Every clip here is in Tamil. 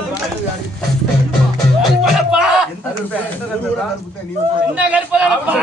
கருப்பனப்பா. என்ன கருப்பனப்பா?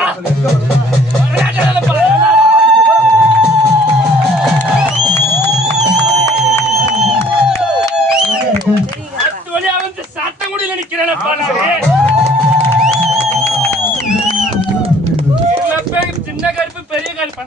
சின்ன கருப்பு பெரிய கருப்பு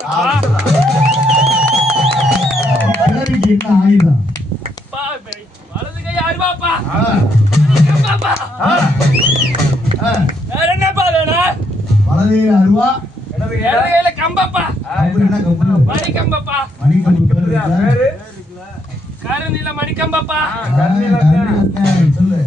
என்ன ஆயுதம் பா, பெரிய- அருவாப்பா ஆ, கம்பாப்பா. ஆ, ஆ. வேற என்னப்பா வேணும்? அருவா. கம்பப்பா. கம்பு? கம்பு? கருநீல சொல்லு.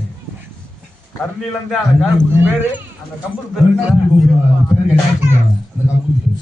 கருநீலம் தான் அந்த கருப்புக்கு பேரு அந்த கம்புக்கு பேரு? அந்த கம்புக்கு பேரு.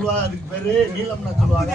சொல்லுவாங்க, அதுக்கு பேரு நீலம்னா சொல்லுவாங்க.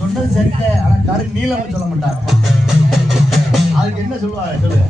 சொன்னது சரியில்லை, ஆனா கரு நீலம்னு சொல்ல மாட்டாங்க. அதுக்கு என்ன சொல்லுவாங்க சொல்லு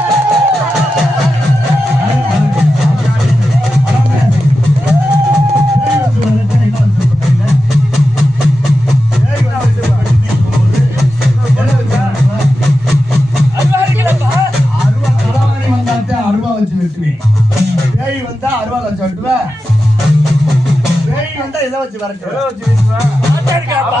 இதை வச்சு வரட்டு எதை வச்சு வீசுவா? ஆட்டா இருக்காப்பா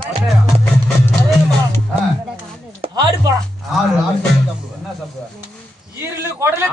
மண்டையா? ஆடுப்பா. தம்பு என்ன தப்பு? ஈரலு குடல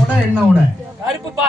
உடை என்ன உடை? கருப்புப்பா.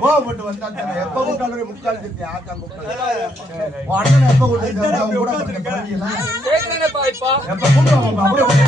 கோவப்பட்டு வந்தா எப்ப கூப்பிட்டாலும் முக்கால் திருப்பி எப்ப கூப்பிட்டு எப்ப கூப்பிடுவாங்க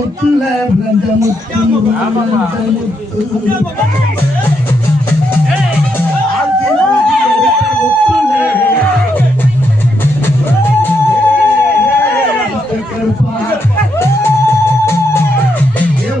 முத்துல விளைஞ்ச முத்து, விளைஞ்ச முத்து.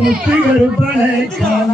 முத்து கருப்பனை காண